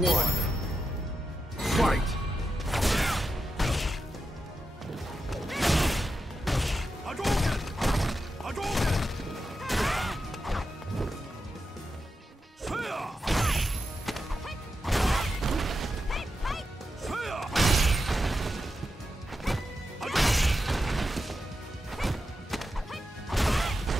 one. Fight!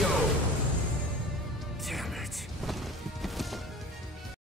go.